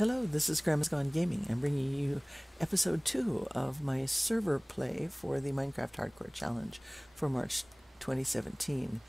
Hello, this is Grandma's Gone Gaming. I'm bringing you episode two of my server play for the Minecraft Hardcore Challenge for March 2017.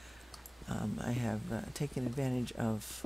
Um, I have uh, taken advantage of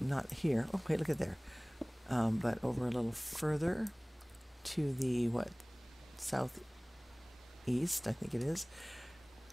not here. Oh, wait, look at there. Um, but over a little further to the what southeast, I think it is,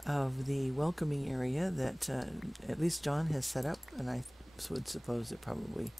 of the welcoming area that uh, at least John has set up, and I would suppose it probably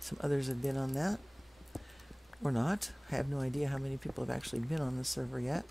some others have been on that or not. I have no idea how many people have actually been on the server yet.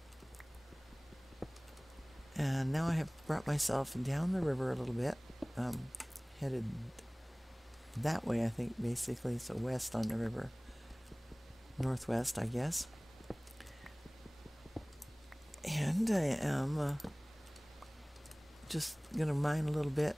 And now I have brought myself down the river a little bit, um, headed that way, I think, basically, so west on the river, northwest, I guess. And I am uh, just gonna mine a little bit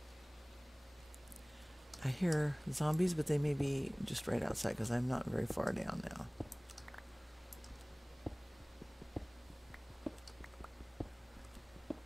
I hear zombies, but they may be just right outside because I'm not very far down now.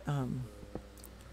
Um,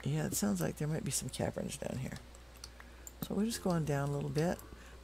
yeah, it sounds like there might be some caverns down here. So we're just going down a little bit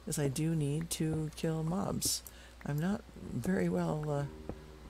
because I do need to kill mobs. I'm not very well uh,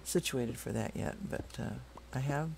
situated for that yet, but uh, I have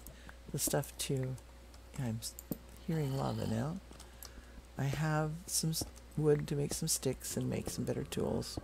the stuff to... I'm hearing lava now. I have some wood to make some sticks and make some better tools.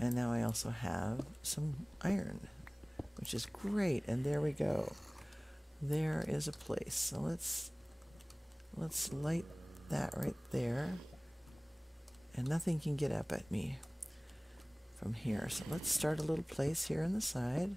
And now I also have some iron, which is great. And there we go. There is a place. So let's let's light that right there. And nothing can get up at me from here. So let's start a little place here on the side.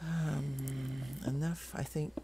Um, enough, I think.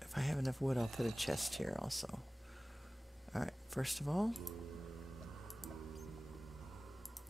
If I have enough wood, I'll put a chest here also. Alright, first of all,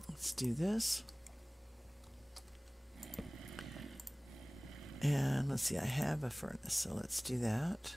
let's do this. And let's see, I have a furnace, so let's do that.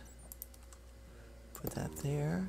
Put that there.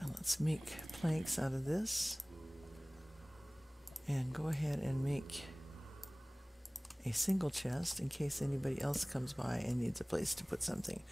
And let's make planks out of this. And go ahead and make a single chest in case anybody else comes by and needs a place to put something.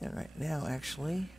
And right now, actually,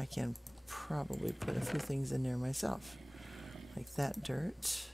I can probably put a few things in there myself. Like that dirt.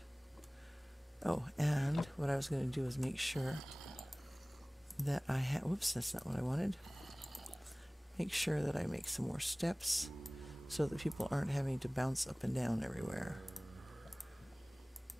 Oh, and what I was going to do is make sure that I have... Whoops, that's not what I wanted. Make sure that I make some more steps so that people aren't having to bounce up and down everywhere.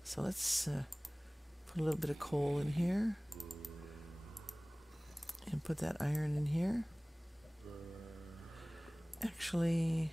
So let's uh, put a little bit of coal in here. And put that iron in here. Actually,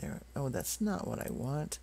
there. Oh, that's not what I want.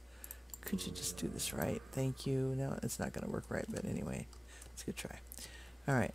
Could you just do this right? Thank you. No, it's not going to work right, but anyway, let's go try. All right.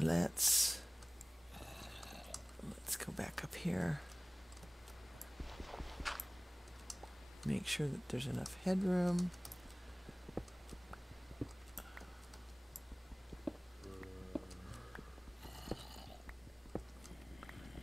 Let's let's go back up here. Make sure that there's enough headroom.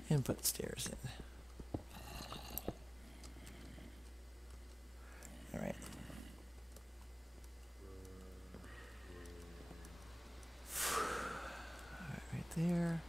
and put stairs in. All right. All right, right there.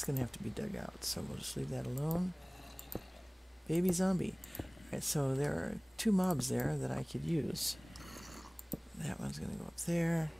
That's going to have to be dug out, so we'll just leave that alone. Baby zombie. All right, so there are two mobs there that I could use. That one's going to go up there.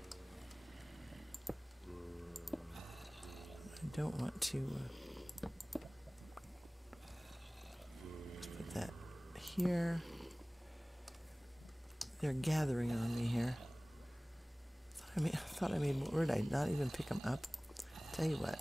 I don't want to uh, put that here. They're gathering on me here. I made, thought I made more. Did I not even pick them up? Tell you what.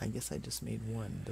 I guess I just made one.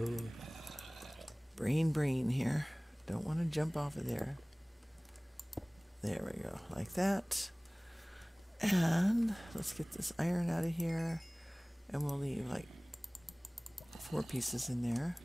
Brain, brain here. Don't want to jump off of there. There we go. Like that. And let's get this iron out of here. And we'll leave like four pieces in there.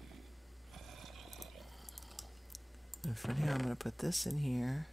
And for now, I'm going to put this in here.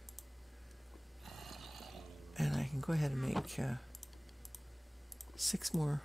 And I can go ahead and make uh, six more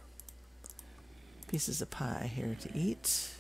pieces of pie here to eat.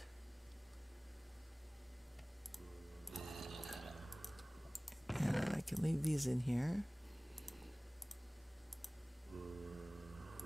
And I can leave these in here.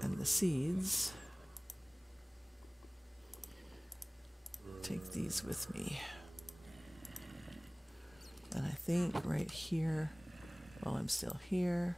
and the seeds. take these with me. And I think right here, while I'm still here,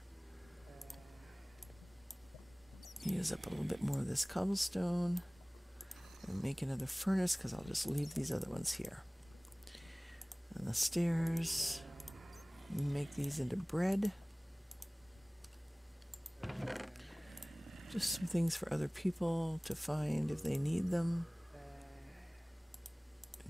use up a little bit more of this cobblestone and make another furnace because I'll just leave these other ones here. And the stairs, make these into bread. Just some things for other people to find if they need them.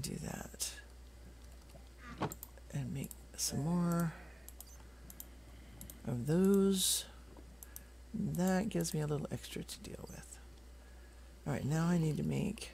Do that. And make some more of those. That gives me a little extra to deal with. Alright, now I need to make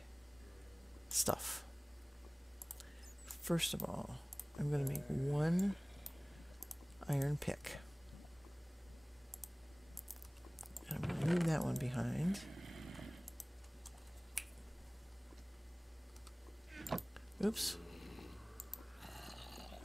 stuff. First of all, I'm going to make one iron pick. And I'm going to leave that one behind. Oops.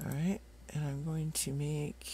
Alright, and I'm going to make...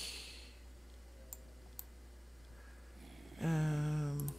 Um,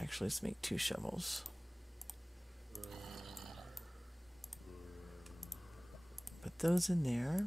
actually, let's make two shovels. Put those in there.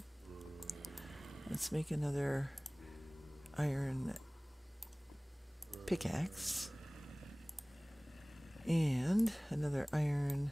Let's make another iron pickaxe. And another iron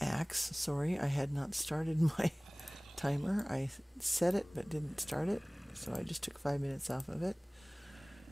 axe. Sorry, I had not started my timer. I set it but didn't start it, so I just took five minutes off of it.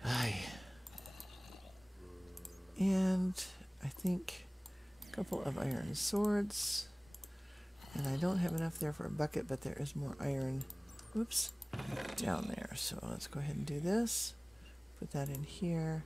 Aye. And I think a couple of iron swords. And I don't have enough there for a bucket, but there is more iron. Oops down there. So let's go ahead and do this. Put that in here.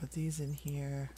Put these in here.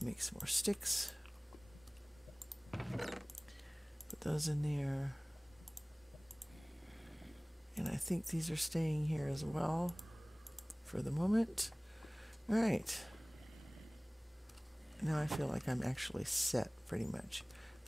Make some more sticks. Those in there. And I think these are staying here as well for the moment. Alright. Now I feel like I'm actually set pretty much.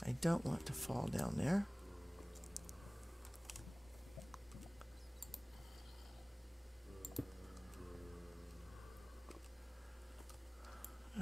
I don't want to fall down there.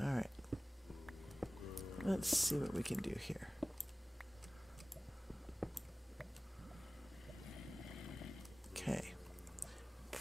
Alright. Let's see what we can do here. Okay.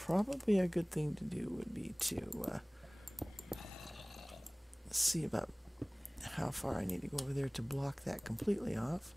Probably a good thing to do would be to uh, see about how far I need to go over there to block that completely off.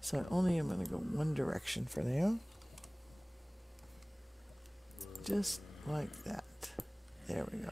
So I only am going to go one direction for now. Just like that. There we go.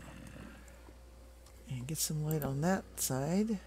And get some light on that side.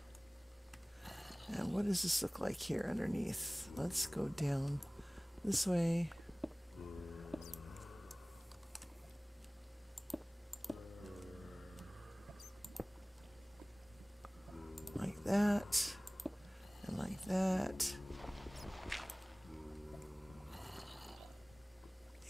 And what does this look like here underneath? Let's go down this way. that, and like that.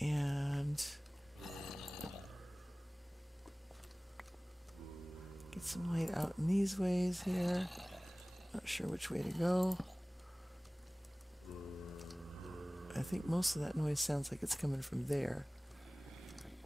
And get some light out in these ways here. Not sure which way to go. I think most of that noise sounds like it's coming from there.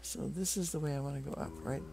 So this is the way I want to go up, right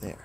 there.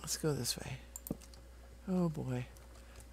Let's go this way. Oh boy.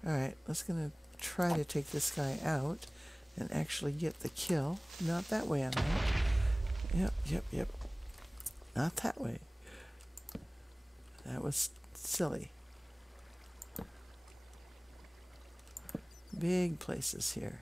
Alright, let's gonna try to take this guy out and actually get the kill. Not that way, I'm not. Yep, yep, yep. Not that way. That was silly. Big places here.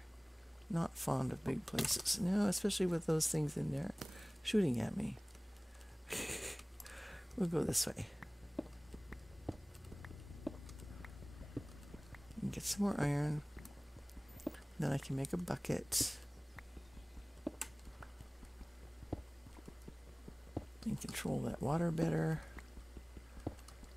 Not fond of big places. No, especially with those things in there shooting at me. we'll go this way. get some more iron. Then I can make a bucket. And control that water better.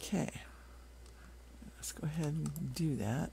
Okay. Let's go ahead and do that.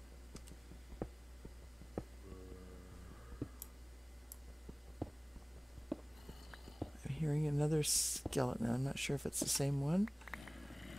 I'm hearing another skeleton. I'm not sure if it's the same one.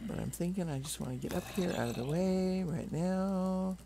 But I'm thinking I just want to get up here out of the way right now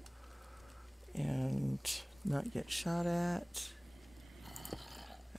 and not get shot at.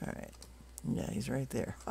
Alright. Yeah, he's right there.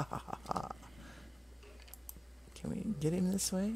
Can we get him this way?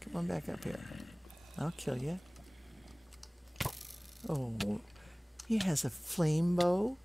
Come on back up here. I'll kill you. Oh, he has a flame bow?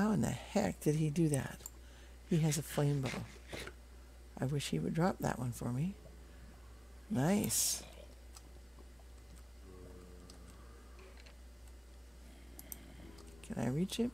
How in the heck did he do that? He has a flame bow. I wish he would drop that one for me. Nice. Can I reach him?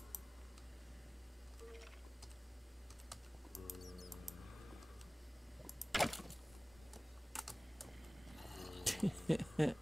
well,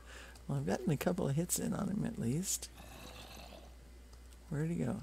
I've gotten a couple of hits in on him at least. Where'd he go?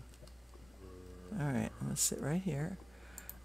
Alright, I'm going to sit right here.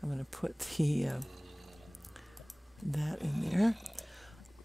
I'm going to put the uh, that in there.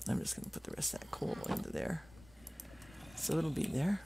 I'm just going to put the rest of that coal into there. So it'll be there.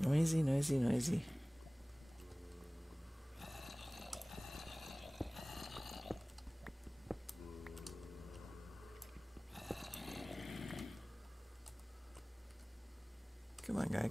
Noisy, noisy, noisy.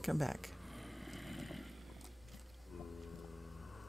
Come back.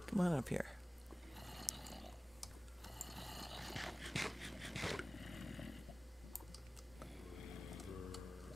Come on up here.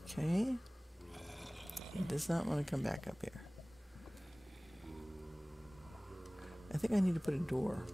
Okay. He does not want to come back up here. I think I need to put a door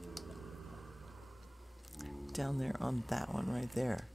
down there on that one right there.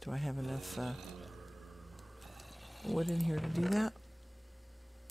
Do I have enough uh, wood in here to do that?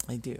I do.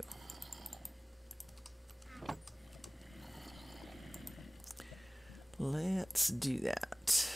Let's do that.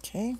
Okay.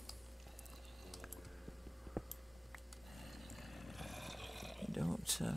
I don't uh,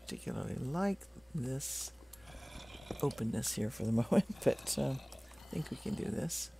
particularly like this openness here for the moment, but uh, I think we can do this.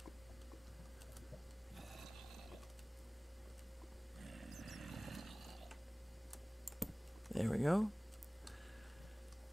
There we go.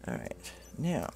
All right, now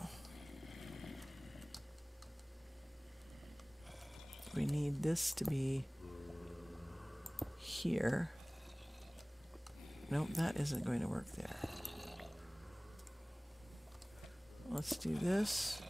we need this to be here. Nope, that isn't going to work there. Let's do this.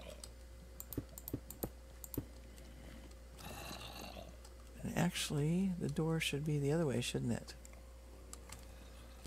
And actually, the door should be the other way, shouldn't it?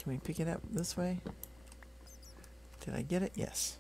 Can we pick it up this way? Did I get it? Yes.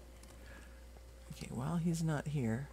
Okay, while he's not here,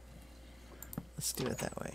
let's do it that way.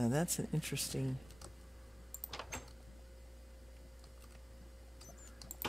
Now that's an interesting...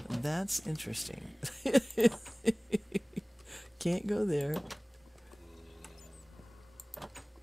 That's interesting. Can't go there.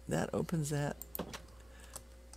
That opens that.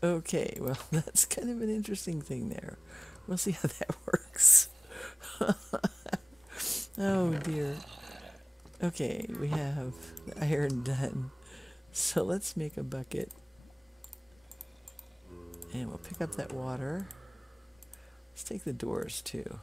Okay, well, that's kind of an interesting thing there. We'll see how that works. Oh dear. Okay, we have the iron done. So let's make a bucket. And we'll pick up that water. Let's take the doors too.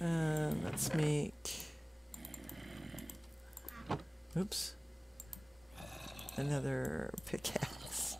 And let's make... Oops. Another pickaxe.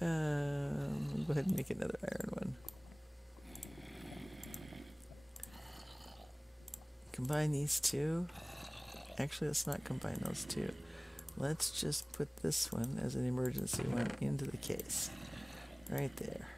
Um, go ahead and make another iron one. Combine these two. Actually, let's not combine those two. Let's just put this one as an emergency one into the case. Right there.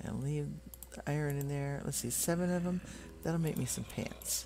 And leave the iron in there. Let's see, seven of them. That'll make me some pants.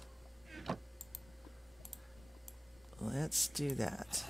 Let's do that.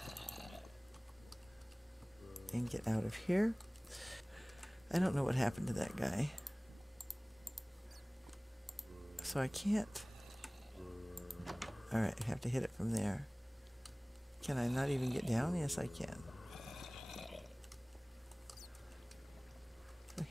And get out of here. I don't know what happened to that guy. So I can't... Alright, I have to hit it from there. Can I not even get down? Yes, I can.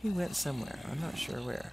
He went somewhere. I'm not sure where.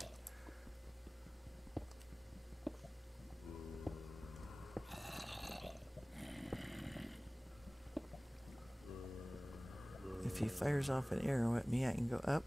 If he fires off an arrow at me, I can go up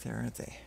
there, aren't they?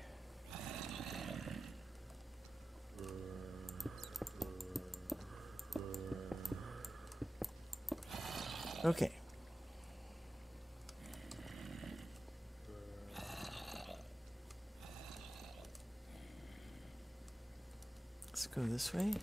Okay. Let's go this way.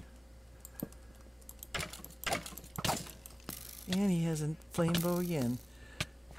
And he has a flame bow again.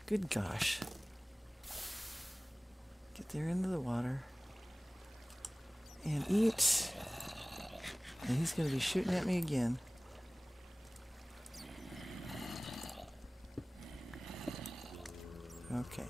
Good gosh. There into the water. And eat. And he's going to be shooting at me again. Okay.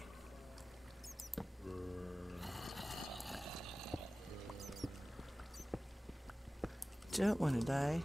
Don't want to die.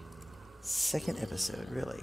Second episode, really.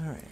Alright.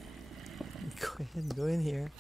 Go ahead and go in here.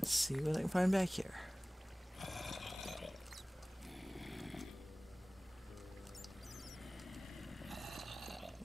Let's can back here.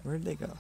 Where'd they go?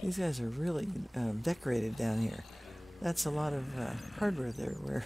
These guys are really um, decorated down here. That's a lot of uh, hardware they're wearing.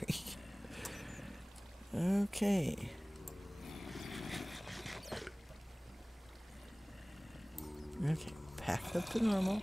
okay. Okay, packed up to normal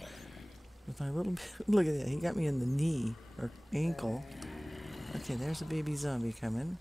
with my little. Look at that. He got me in the knee or ankle. Okay, there's a baby zombie coming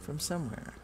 from somewhere.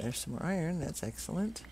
There's some more iron. That's excellent.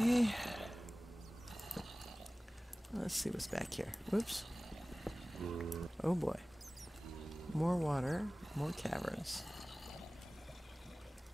Okay. Let's see what's back here. Whoops. Oh boy. More water, more caverns.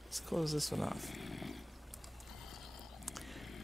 Let's close this one off.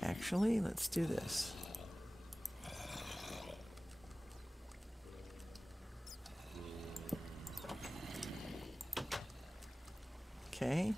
Actually, let's do this. Okay.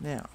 Now.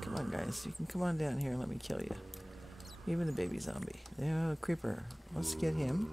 Come on, guys. You can come on down here and let me kill you. Even the baby zombie. Yeah, creeper. Let's get him.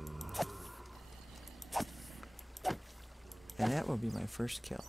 And that will be my first kill.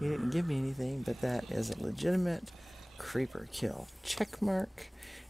He didn't give me anything, but that is a legitimate creeper kill. Check mark.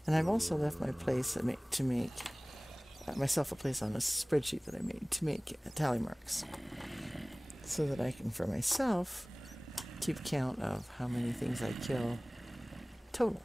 And I've also left my place to make, uh, myself a place on a spreadsheet that I made to make tally marks. So that I can, for myself, keep count of how many things I kill total.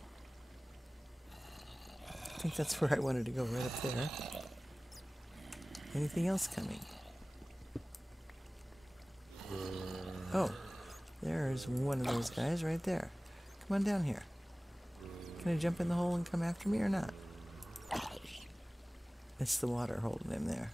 I think that's where I wanted to go, right up there. Anything else coming? Oh, there's one of those guys right there. Come on down here. Can I jump in the hole and come after me or not? It's the water holding him there.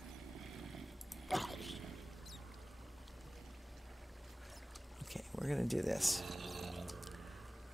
Okay, we're gonna do this.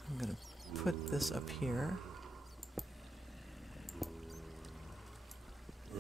I'm gonna put this up here.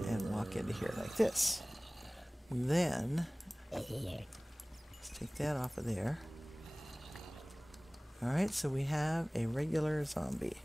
And walk into here like this. Then, let's take that off of there. Alright, so we have a regular zombie.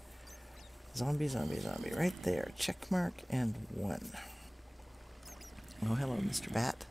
Zombie, zombie, zombie. Right there. Check mark and one. Oh, hello, Mr. Bat.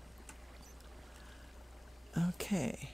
Okay.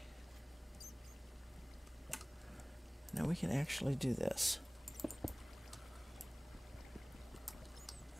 Now we can actually do this.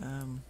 Um,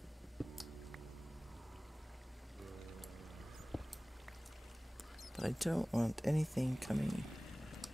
but I don't want anything coming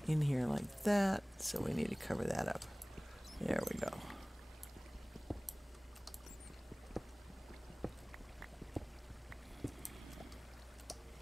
in here like that, so we need to cover that up. There we go.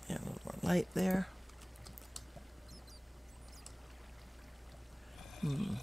A little more light there. Hmm.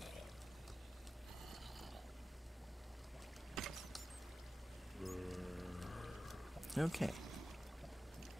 Okay.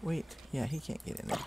Wait, yeah, he can't get in there.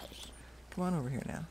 Come on over here now.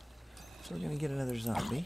So we're gonna get another zombie.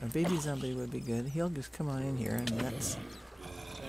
A baby zombie would be good. He'll just come on in here, and that's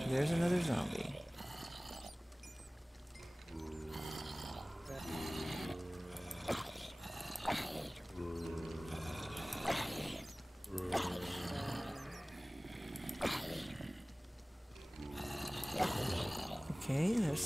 there's another zombie.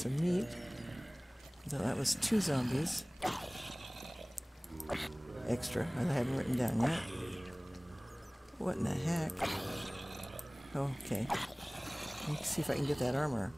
Some meat. So that was two zombies. Extra. I haven't written down yet. What in the heck? Okay. Let me see if I can get that armor.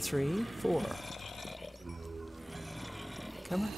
Three, four. Come on.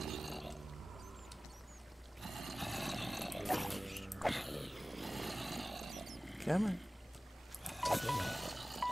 Come on.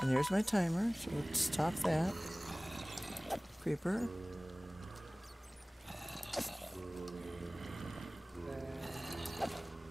And there's my timer, so let's stop that. Creeper.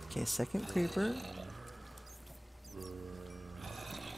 Okay, second creeper.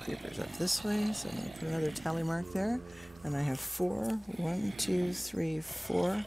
Creeper's up this way, so I'm going to put another tally mark there. And I have four. One, two, three, four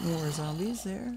more zombies there.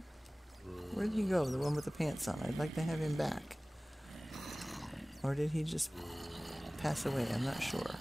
Where did he go? The one with the pants on. I'd like to have him back. Or did he just pass away? I'm not sure.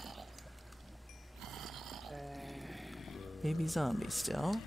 Baby zombie still.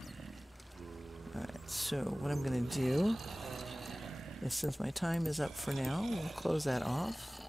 Alright, so what I'm going to do is since my time is up for now, we'll close that off.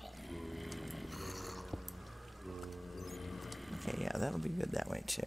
Okay, yeah, that'll be good that way too.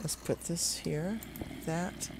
Let's put this here, that,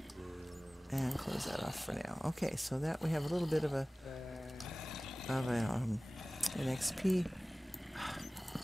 and close that off for now. Okay, so that we have a little bit of a of a, um, an XP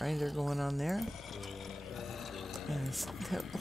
grinder going on there.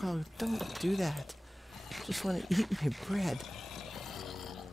Well, don't do that. I Just want to eat my bread.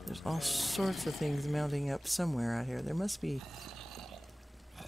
There's all sorts of things mounting up somewhere out here. There must be,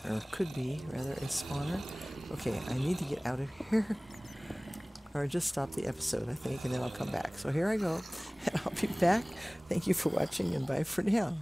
or could be, rather, a spawner. Okay, I need to get out of here. or just stop the episode, I think, and then I'll come back. So here I go, and I'll be back. Thank you for watching, and bye for now.